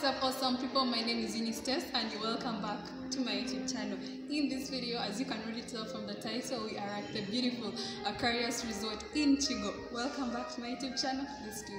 What's up awesome people my name is Eunice Tess and welcome back to my YouTube channel. In this video as you can already tell from the title we are at the beautiful Aquarius Resort in Chigo. Welcome back to my YouTube channel. Let's do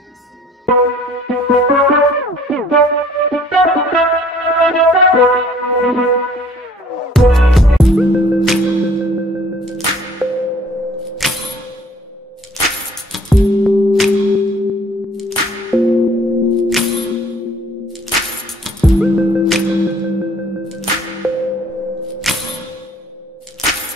this.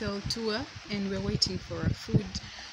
Hotel tour and we're waiting for our food.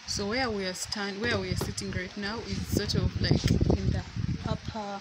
So where we are stand where we are sitting right now is sort of like in the upper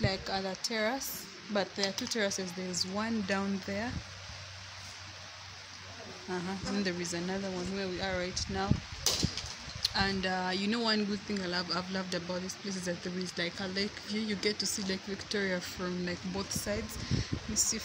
like other terrace but there are two terraces. There's one down there. Uh-huh and there is another one where we are right now. And uh, you know one good thing I love I've loved about this place is that there is like a lake view. You get to see Lake Victoria from like both sides. Me see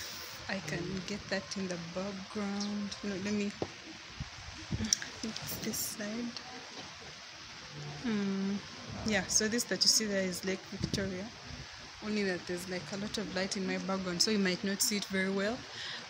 I can get that in the background no let me it's this side. Hmm. Yeah so this that you see there is Lake Victoria. Only that there's like a lot of light in my background so you might not see it very well.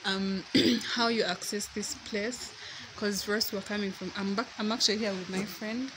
Um how you access this place? Because first we're coming from I'm back I'm actually here with my friend.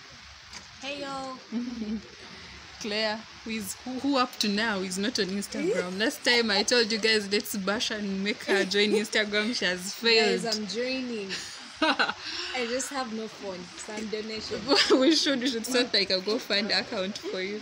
Hey yo. Claire, who is who, who up to now is not on Instagram. Last time I told you guys let's bash and make her join Instagram. She has failed. Guys, I'm joining. I just have no phone. Some donation. we should we should start like a GoFund account for you.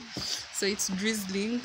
So it's drizzling.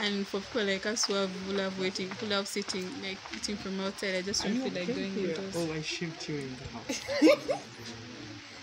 And for people like us who have who love waiting, who love sitting, like eating from outside, I just don't feel like okay going here? indoors. Oh, I shipped you in the house.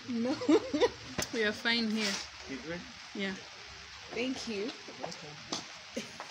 No. We are fine here. You good? Yeah. Thank you.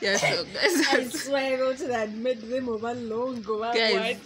Yeah, so I guys, swear I wrote that made them over long go guys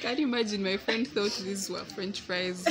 can you imagine my friend thought these were french fries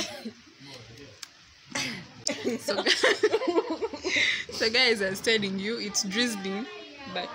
so, so guys i was telling you it's drizzling but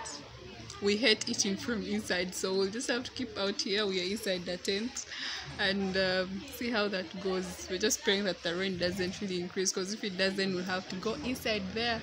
we hate eating from inside so we'll just have to keep out here we are inside the tent and um, see how that goes we're just praying that the rain doesn't really increase because if it doesn't we'll have to go inside there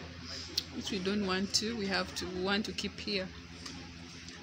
which we don't want to we have to we want to keep here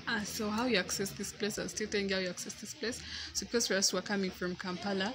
Ah, so how you access this place? I'll still telling you how you access this place. So because for us we're coming from Kampala,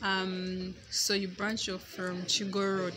um, so you branch off from Chigo Road.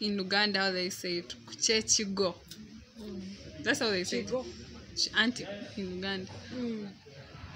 In Uganda, they say it, Kuche Chigo. That's how they say it. Chigo. Ch- auntie in Uganda. Mm.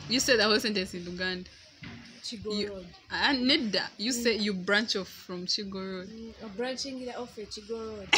You said the whole sentence in Luganda. Chigo You, Road. and Nedda, you say you branch off from Chigo Road. Mm, or branching it off at Chigo Road.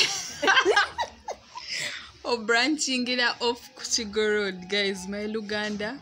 or branching it off Chigo Road, guys. My Luganda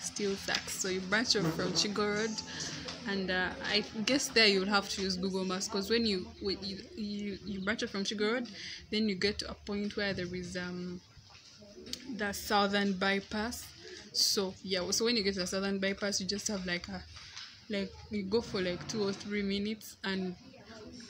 still sucks. So you branch off from Chigo Road, and uh, I guess there you'll have to use Google Maps because when you when you, you you branch off from Chigo Road, then you get to a point where there is um the southern bypass. So yeah, so when you get to the southern bypass, you just have like a like you go for like two or three minutes and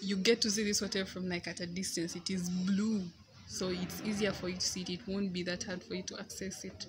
you get to see this hotel from like at a distance. It is blue so it's easier for you to see it. It won't be that hard for you to access it.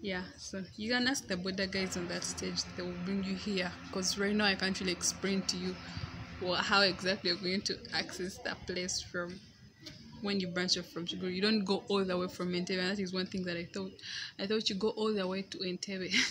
Yeah so you can ask the boda guys on that stage. They will bring you here because right now i can't really explain to you wha- how exactly you're going to access that place from when you branch off from Chigo. You don't go all the way from Entebbe. That is one thing that I thought. I thought you go all the way to Entebbe.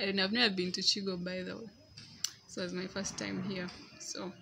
Know. I've never been to Chigo by the way. So it's my first time here. So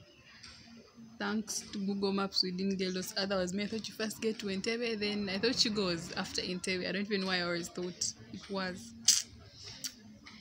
thanks to Google Maps, we didn't get lost. Otherwise, me, I thought you first get to Entebbe, then I thought Chigo was after Entebbe. I don't even know why I always thought it was.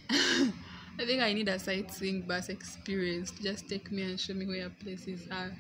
I think I need a sightseeing bus experience. Just take me and show me where places are.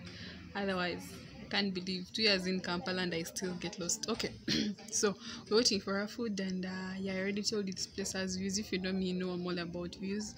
Otherwise, can't believe two years in Kampala and I still get lost. Okay, so we're waiting for our food, and uh, yeah, I already told you this place has views. If you know me, you know I'm all about views.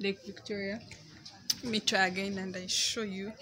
Lake Victoria. Let me try again and I show you.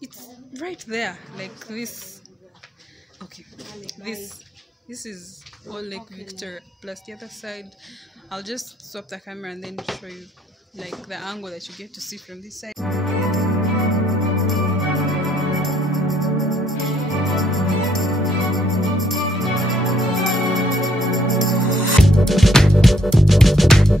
It's right there, like this. Okay, this this is all Lake Victoria plus the other side. I'll just swap the camera and then show you like the angle that you get to see from this side.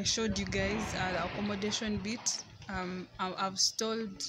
I showed you guys, uh, the accommodation bit, um, I've stalled.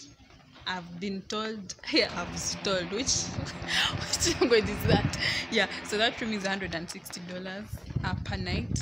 I've been told. Yeah, I've stalled. Which which language is that? Yeah. So that room is 160 dollars uh, per night.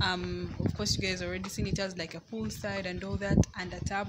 Um, of course, you guys already seen it has like a poolside and all that, and a tub.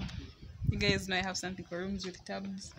You guys know I have something for rooms with tubs.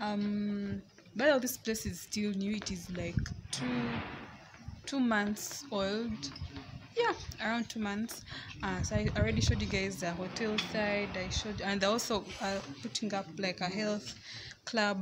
Um, but all this place is still new. It is like two two months old yeah around two months. Uh, so i already showed you guys the hotel side. I showed and they're also uh, putting up like a health club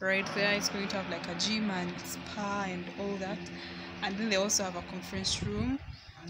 right there. It's going to have like a gym and spa and all that. And then they also have a conference room.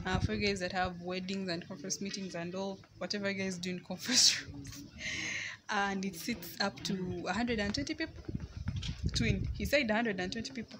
Uh, for you guys that have weddings and conference meetings and all whatever you guys do in conference rooms and it sits up to 120 people. Twin. He said 120 people.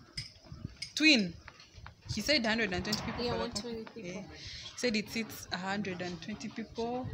Twin he said 120 people Yeah, 120 people. yeah. he said it sits 120 people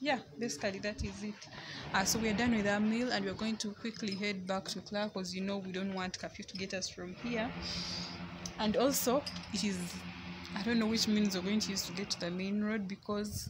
yeah basically that is it uh, so we're done with our meal and we're going to quickly head back to clark because you know we don't want curfew to get us from here and also it is i don't know which means we're going to use to get to the main road because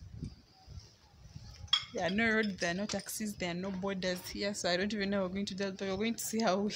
there are no roads, there are no taxis, there are no bodas here, so I don't even know how we're going to do, but we're going to see how we,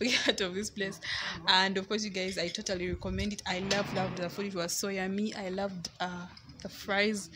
we get out of this place. And of course, you guys, I totally recommend it. I love, loved the food, it was so yummy. I loved uh, the fries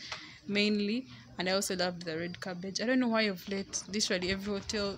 mainly, and I also loved the red cabbage. I don't know why of late, literally every hotel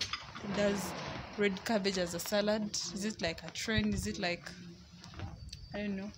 does red cabbage as a salad. Is it like a trend? Is it like I don't know.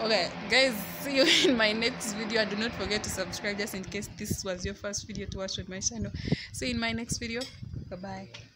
Okay, guys, see you in my next video. And do not forget to subscribe just in case this was your first video to watch on my channel. See you in my next video. Bye bye.